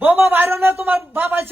বোমা বাইরে না তোমার বাপ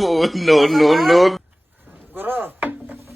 Oh. গর।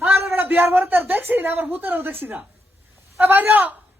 আরে বিয়ার পরে তোর দেখছি না আমার ভূতেরও দেখছি না। এ বাইরে হ,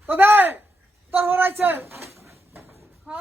তবে তোর হর আইছে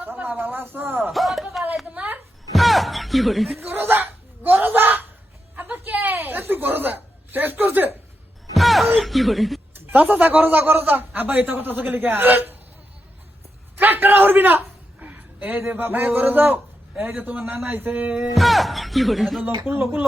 সালা ভালো আছো? আব্বা পালাই তোমার গরজা গরজা আব্বা কে তুই গরজা শেষ করছে। আব্বা এটা কথা তো গেলি কে কাকড়া হরবি না। এই যে বাবু। এই যে তোমার নানা আইছে। কি করে লকুল লকুল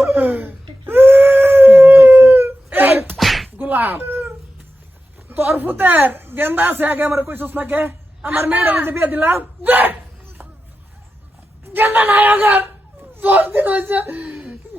এই গোলাম। তোর ফুতের গেন্দা আছে আগে আমার কইছস না কে আমার মেয়েটা যে বিয়ে দিলাম। গেন্দা নাই আগার। দশ দিন হয়েছে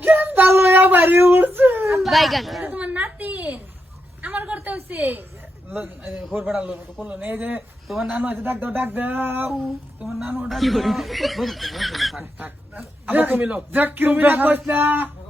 গেন্দা লইয়া বাড়ি উঠছে তোমার নাতিন আমার করতে হইছে। ঘোর বেড়া লো করল এই যে তোমার নানু আছে ডাক দাও ডাক দাও তোমার নানু ডাক কি করে তুমি লোক কি তুমি না কইছলা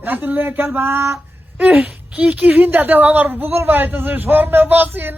রাতুল লয়ে খেলবা। কি কি ভিন্দা দেও আমার ভূগোল বাড়াইতেছে স্বর্ণে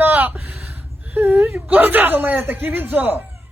না। গরজা এতে কি বিনছ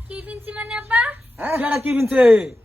কি বিনছি মানে আব্বা? হ্যাঁ? কি বিনছে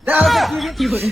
দেখ কি বিন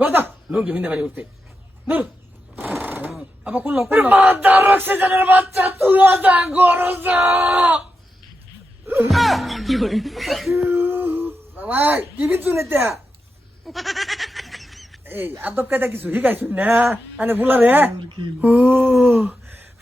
কথা লুঙ্গি বিন্দা বাড়ি উঠতে। দূর আবার কুল্লো কুল্লো মাদার অক্সিজেনের বাচ্চা তুই যা গরজা ভাই কি বিনছু নেতা এই আদব কায়দা কিছু শিখাইছুন না? আনে ভুলা রে। ও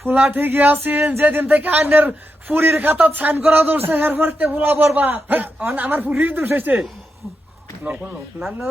ফুলা ঠিকই আছেন যেদিন থেকে আইনের ফুরির খাতা সাইন করা ধরছে এর পরতে ফুলা বরবা আন- আমার পুরীর দোষ হয়েছে কুল্লো নানু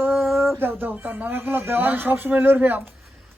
দেও দেও তার নামে আমি সবসময় লড় ফেরাম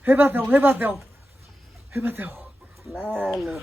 হেবা দেও হেবা দেও হেবা দেও নানু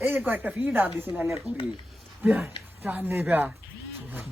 এই যে কয়েকটা ফিডা দিছি নানের পুরি বিয়াই নেই বিয়া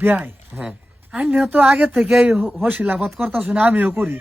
বিয়াই হ্যাঁ আইনে তো আগে থেকে হসিলাবাদ করতেছ না আমিও করি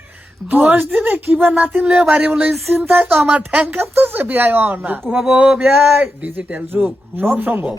দশ দিনে কিবা নাতিন লয়ে বাড়ি বলে চিন্তায় তো আমার ঠ্যাং কাঁপতেছে বিয়াই ও না দুঃখ পাবো বিয়াই ডিজিটাল যুগ সব সম্ভব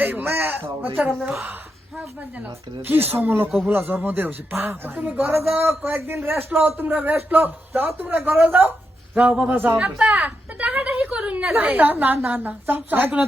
এই মা বাচ্চাটা কি সমলক ফুলা জন্ম দেওছি বাবা তুমি ঘরে যাও কয়েকদিন রেস্ট লও তোমরা রেস্ট লও। যাও তোমরা ঘরে যাও। যাও বাবা যাও।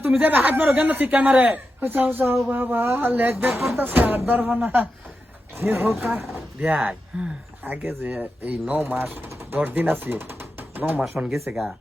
তুমি যাবে হাত মারো কেন শিক্ষা মারে? বাবা লেগ ব্যাগ করতেছে আর ধরবা না। যে হোক আর। আগে যে এই ন মাস দশ দিন আছে ন মাস গেছে গা।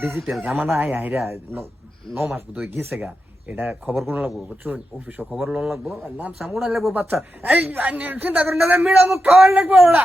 ডিজিটাল জামানা আই আইরা ন- ন মাস বোধ গেছে গা। এটা খবর কোন লাগবো, বুঝছ? অফিসে খবর লোন লাগবো নাম সামুড়া লাগবো বাচ্চা চিন্তা করেন না মিড়া মুখ খাওয়ার লাগবো ওরা।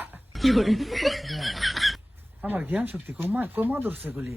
আমার জ্ঞান শক্তি কমা কমা ধরছে গুলি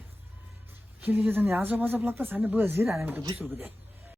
খেলিয়ে জানি আজব আজব লাগতেছে, আমি বয়ে জিরা আমি তো বুঝতে